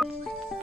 Música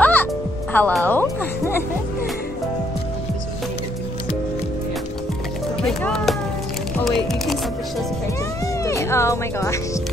Oh, hello? oh my god. Oh wait, you can stop the shows do. Oh my gosh.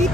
So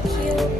cute.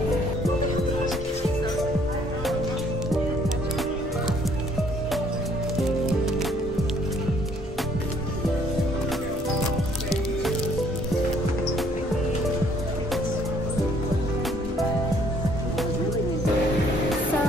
So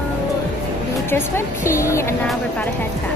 we just went pee and now we're about to head back.